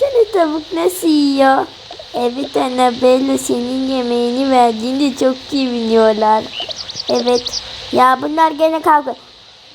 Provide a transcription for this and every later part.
Baksana tavuk nasıl yiyor. Evet Annabella senin yemeğini verdiğinde çok seviniyorlar. Evet. Ya bunlar gene kavga.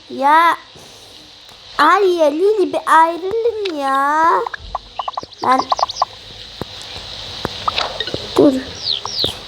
Ya Arya Lili bir ayrılın ya. Ben Dur.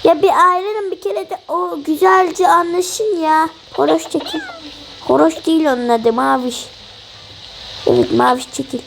Ya bir ayrılın bir kere de o güzelce anlaşın ya. Horoş çekil. Horoş değil onun adı Maviş. Evet Maviş çekil.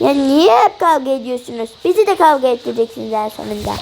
Ya niye hep kavga ediyorsunuz? Bizi de kavga ettireceksiniz en sonunda.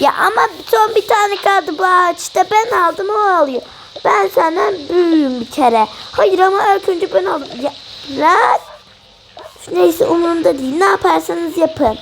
Ya ama son bir tane kaldı bu ağaçta. Ben aldım o alıyor. Ben senden büyüğüm bir kere. Hayır ama ilk önce ben aldım. Ya, lan. Neyse umurumda değil. Ne yaparsanız yapın.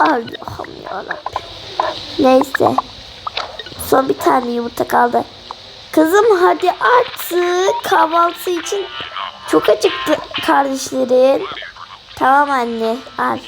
Allah'ım yarabbim. Neyse. Son bir tane yumurta kaldı. Kızım hadi artık kahvaltı için çok acıktı kardeşlerin. Tamam anne al.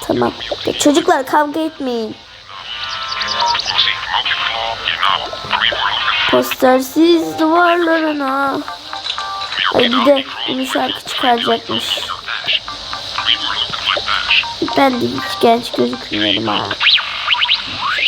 Tamam. Çocuklar kavga etmeyin. Postersiz duvarlarına. Ay bir de bunu şarkı çıkaracakmış. Ben de hiç genç gözükmüyorum ha.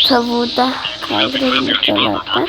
Tavuğu da kaldıralım buralardan.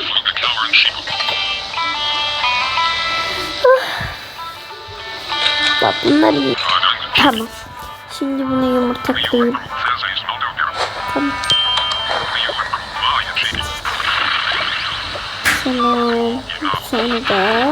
Bak bunları iyi. Tamam. Şimdi bunu yumurta koyayım. Tamam. Tamam. Sonra da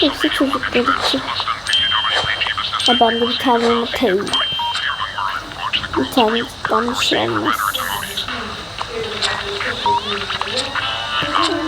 hepsi çocuklar için. Ha, ben de bir tane yumurta yiyeyim. Bir tane cidden bir şey olmaz.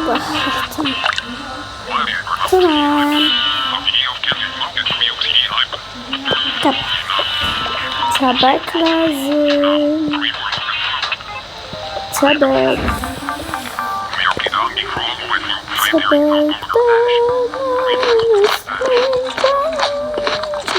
Bak, tamam. Tamam. Tabak lazım. Tabak. Tabak.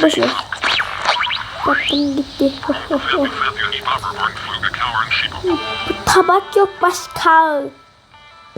Boş ver. Baktım gitti. tabak yok başka.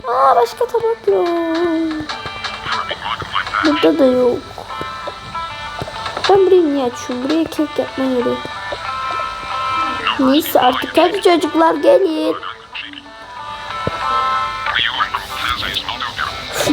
Aa başka tabak yok. Burada da yok. Ben burayı niye açıyorum? Buraya kek yapma yeri. Neyse artık hadi çocuklar gelin.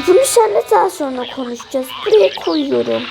Bunu seninle daha sonra konuşacağız. Buraya koyuyorum.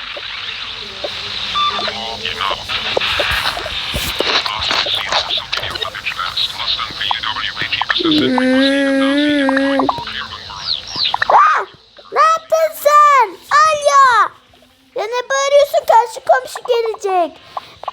Hmm. Ah! Ne yaptın sen? Alya! Ya ne bağırıyorsun? Karşı komşu gelecek.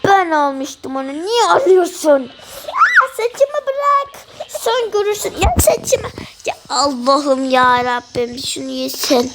Ben almıştım onu. Niye alıyorsun? Aa, saçımı bırak. Son görürsün. Ya saçımı. Ya Allah'ım ya Rabbim şunu yesin.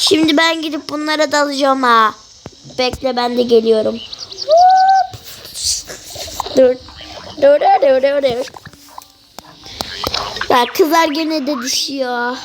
Şimdi ben gidip bunlara dalacağım ha. Bekle ben de geliyorum. Dur. Dur dur dur dur. Ya kızlar gene de düşüyor.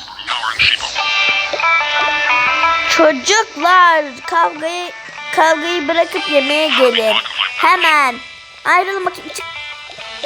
Çocuklar kavgayı kavgayı bırakıp yemeğe gelin. Hemen. Ayrılın bakayım. Çık.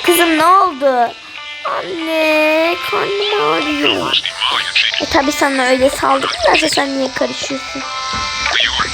Kızım ne oldu? Anne karnım ağrıyor. E tabi sana öyle saldırırlarsa sen niye karışıyorsun?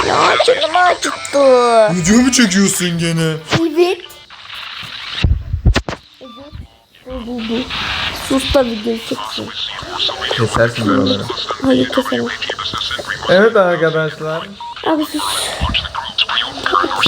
Ya canım acıttı. Video mu çekiyorsun gene? Evet. Evet. Sus da video çeksin. Kesersin buraları. Hayır kesemem. Evet arkadaşlar. Abi sus.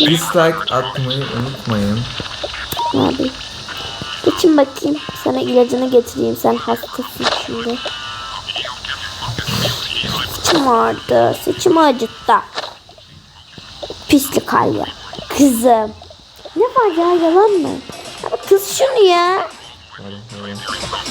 Dislike atmayı unutmayın. Abi. Geçin bakayım. Sana ilacını getireyim. Sen hastasın şimdi. Saçım ağrıdı. Saçımı acıttı. Pislik ya. Kızım. Ne var ya yalan mı? Abi kız şunu ya.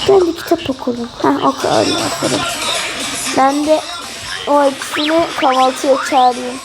Ben de kitap okurum. Ha oku öyle okurum. Ben de o ikisini kahvaltıya çağırayım.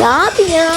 Ya abi ya.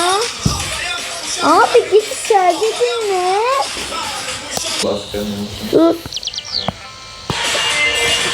Abi git içeride dinle. Dur.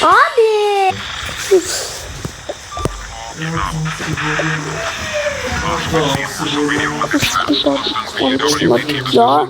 Abi. Ya.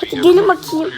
Hadi gelin bakayım.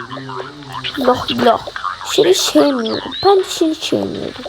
Loh loh. Seni sevmiyorum. Ben seni sevmiyorum.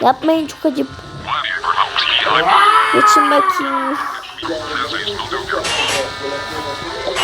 Yapmayın çok acıp. Geçin bakayım.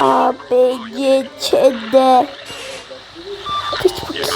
A, B, C, Ç, D. Geç bakayım.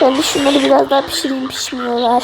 Ben de şunları biraz daha pişireyim pişmiyorlar.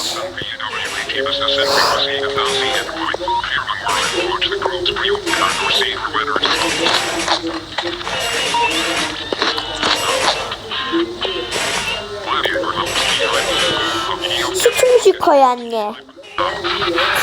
Sütümüzü koy anne.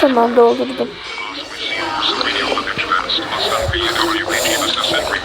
Tamam doldurdum.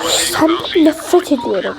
Sen nefret ediyorum.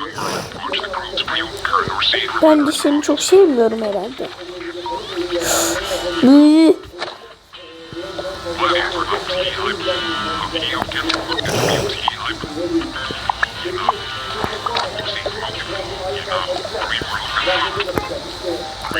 Ben de seni çok sevmiyorum herhalde.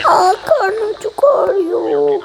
Aa karnım çok ağrıyor.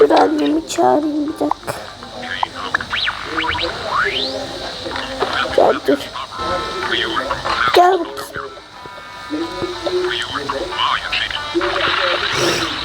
Dur annemi çağırayım bir dakika. Gel dur. Gel.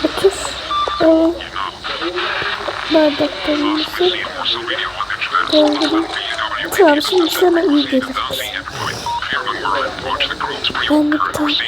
Otur. Ee, bardaklarımızı doldurayım. Tamam şimdi sana iyi gelir. Ben de bir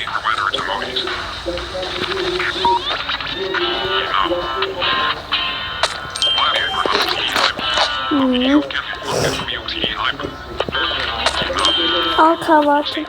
Al kahvaltı.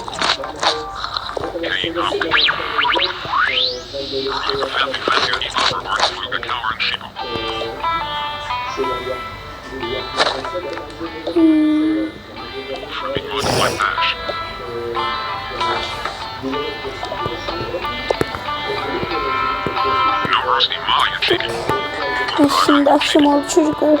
Şimdi akşam oldu çocuklar.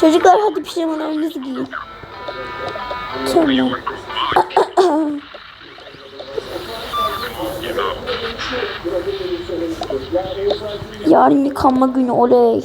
Çocuklar hadi pijamalarınızı giyin. Tamam. Yarın yıkanma günü oley.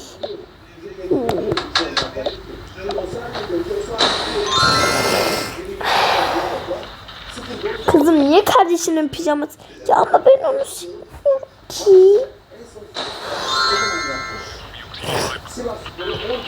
Kızım niye kardeşinin pijaması? Ya ama ben onu sevmiyorum ki.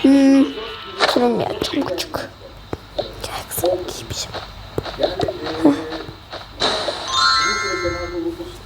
Hmm. Kimin ya çok küçük. Gel kızım giy pijama. Heh.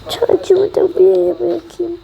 Çocuğumu da bir yere bırakayım.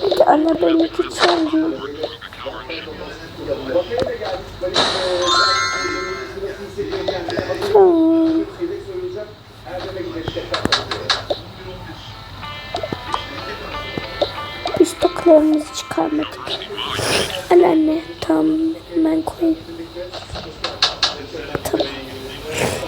Hadi anne beni çağırıyor. Tamam. Biz tokalarımızı çıkarmadık. Al anne tamam ben koyayım. Tamam.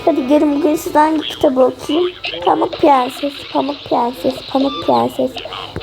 Hadi gelin bugün size hangi kitabı okuyayım? Pamuk Prenses, Pamuk Prenses, Pamuk Prenses,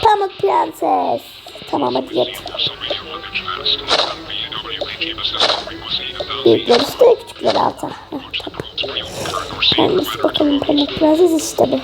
Pamuk Prenses. Tamam hadi yat. Büyükler üstte küçükler alta. Tamam. Hangisi bakalım Pamuk Prenses işte bu.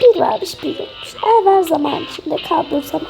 Bir varmış bir yokmuş. Evvel zaman içinde kaldığı zaman.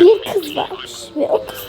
Bir kız varmış ve o kız.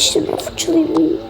Şimdi fırçalayayım uyuyayım.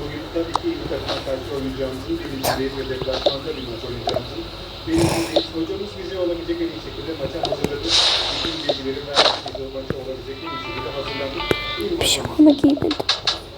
Bugün tabii ki takıma karşı oynayacağımızın bilincideyiz ve deplasmanda bir maç oynayacağımızın bilincindeyiz. Hocamız bizi olabilecek en iyi şekilde maça hazırladı. Bütün bilgileri verdik. Biz o maça olabilecek en iyi şekilde hazırlandık. İyi bir maç Pijamamı giymedim.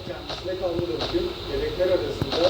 kendisine kalmadı bugün. Yedekler arasında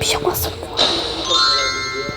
Pijaması mı? çok merak ediliyor.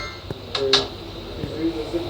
Yüzüğün hazır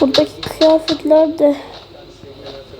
Buradaki kıyafetler de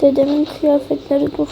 dedemin kıyafetleri dur.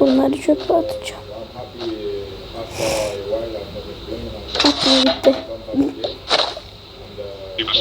Bunları çöpe atacağım. Gitti. Yine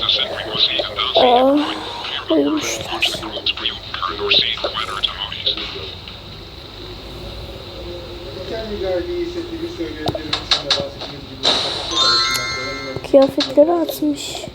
Kıyafetleri atmış.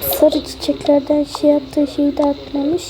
Sarı çiçeklerden şey yaptığı şeyi de atmamış.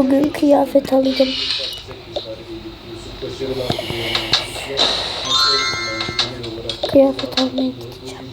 Bugün kıyafet olarak Kıyafet almaya gideceğim.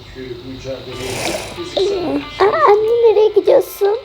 Aa, anne nereye gidiyorsun?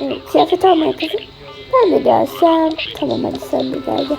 Evet, kıyafet almaya kızım. Ben de gelsem. Tamam hadi sen de gel gel.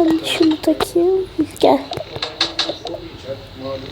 Ben şunu takayım. Gel.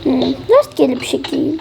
Hmm, rastgele bir şey giyeyim.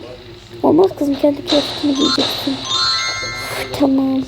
Olmaz kızım kendi kıyafetini giyeceksin. Tamam.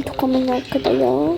Niye benim tokamın arkada ya?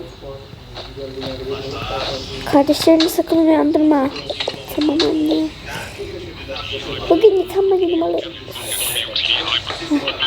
Kardeşlerini sakın uyandırma. Tamam anne. Bugün yıkanma günüm olur.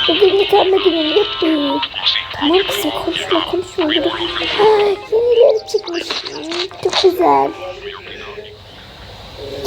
Bugün yıkanma günüm yuppi. Tamam kızım konuşma konuşma. Ay, yenileri çıkmış. Çok güzel.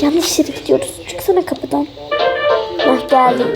Yanlış yere gidiyoruz. Çıksana kapıdan. Nah geldik.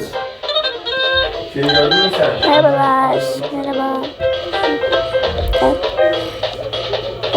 Gördün mü sen? Merhabalar. Merhaba. Gel.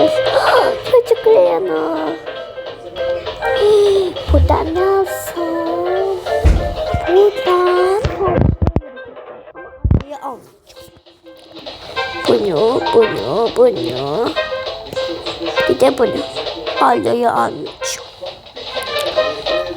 Öf. Çocuk Reyana. Hii, Buradan ne alsam? Buradan. Ama al. Bunu, bunu, bunu. Bir de bunu. Alya'yı almayacağım.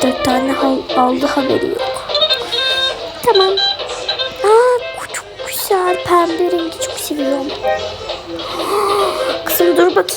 Dört tane al- aldı haberi yok. Tamam. Aa, çok güzel. Pembe rengi çok seviyorum.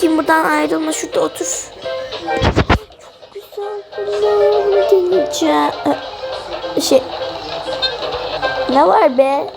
Bakayım buradan ayrılma. Şurada otur. Çok güzel. Bunu, deneyeceğim. Şey. Ne var be?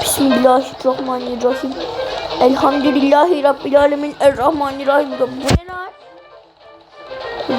Bismillahirrahmanirrahim. Elhamdülillahi Rabbil Alemin. Errahmanirrahim. Bu ne lan?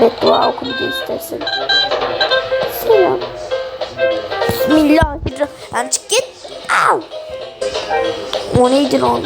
Beddua oku bir de istersen. O neydi lan?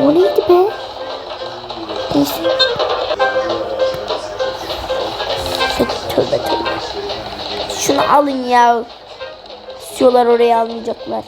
O neydi be? Neyse. Tövbe tövbe. Şunu alın ya. İstiyorlar oraya almayacaklar.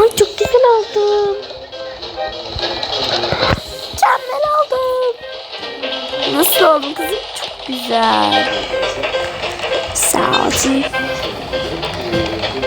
Ay çok güzel aldım. Mükemmel aldım. Nasıl oldun kızım? Çok güzel. Sağ ol canım.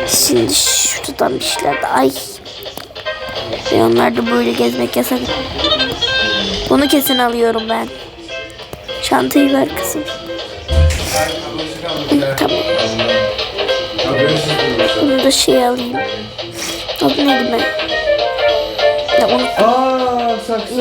Şimdi şuradan bir şeyler de ay. Ve böyle gezmek yasak. Bunu kesin alıyorum ben. Çantayı ver kızım. Tamam. Bunu da şey alayım. Adı neydi ben? Ya unuttum.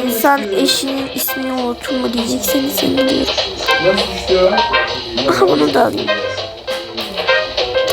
İnsan eşinin ismini unutur mu diyecekseniz sen diyorum. Aha bunu da alayım.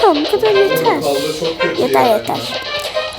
Tamam bu kadar yeter. Yeter yeter.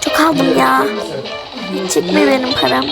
Çok aldım ya. Çekme benim param.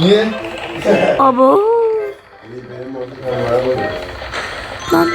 Niye? Abo. Lan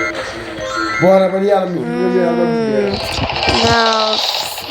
Bu araba niye almıyorsun? ne olsun.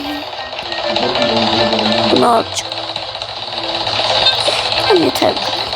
Bunu alacağım. Yeter.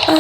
Ah.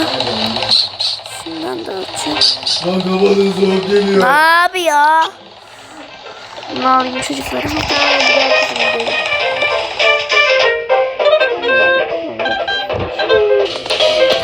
Şundan da alacağım. Kanka bana zor geliyor. Abi ya. Bunu alayım çocuklara. Hadi gel kızım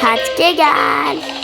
Partiye gel.